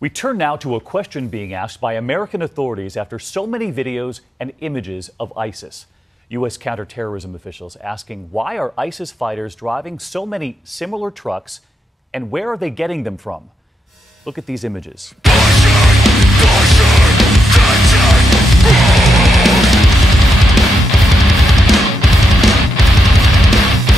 We turn now to a question being asked by American authorities after so many videos and images of ISIS. U.S. counterterrorism officials asking why are ISIS fighters driving so many similar trucks and where are they getting them from? Look at these images.